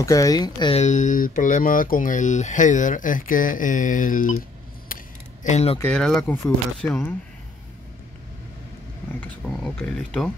Ok, el problema con el header es que el, en lo que era la configuración, ok, listo.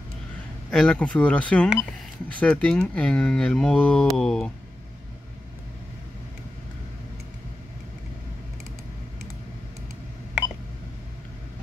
En la configuración, setting en el modo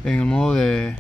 en el modo de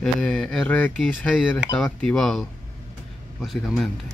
eh, RX header estaba activado básicamente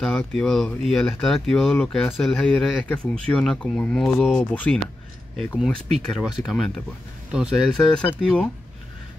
estaba activado. Y al estar activado lo que hace el header es que funciona como en modo bocina eh, como un speaker básicamente pues. Entonces él se desactivó.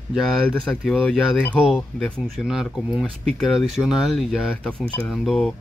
Ya el desactivado ya dejó de funcionar como un speaker adicional y ya está funcionando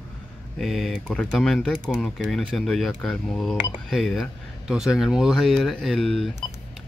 eh, correctamente con lo que viene siendo ya acá el modo header. Entonces en el modo header el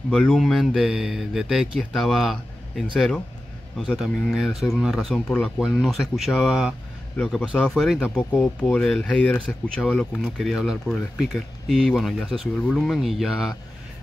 volumen de, de TX estaba en cero. Entonces también era una razón por la cual no se escuchaba lo que pasaba afuera y tampoco por el header se escuchaba lo que uno quería hablar por el speaker. Y bueno ya se subió el volumen y ya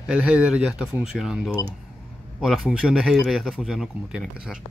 el header ya está funcionando o la función de header ya está funcionando como tiene que ser